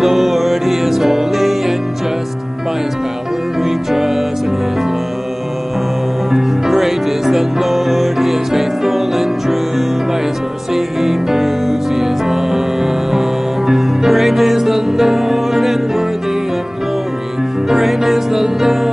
Lord, He is holy and just. By His power we trust in His love. Great is the Lord, He is faithful and true. By His mercy He proves He is love. Great is the Lord and worthy of glory. Great is the Lord.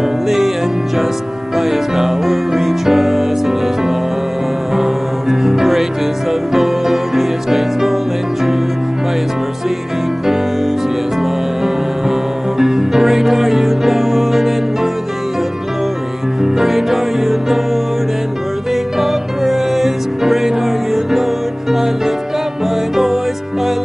Holy and just. By his power we trust in his love. Great is the Lord, he is faithful and true. By his mercy he proves he is love. Great are you, Lord, and worthy of glory. Great are you, Lord, and worthy of praise. Great are you, Lord. I lift up my voice. I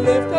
lift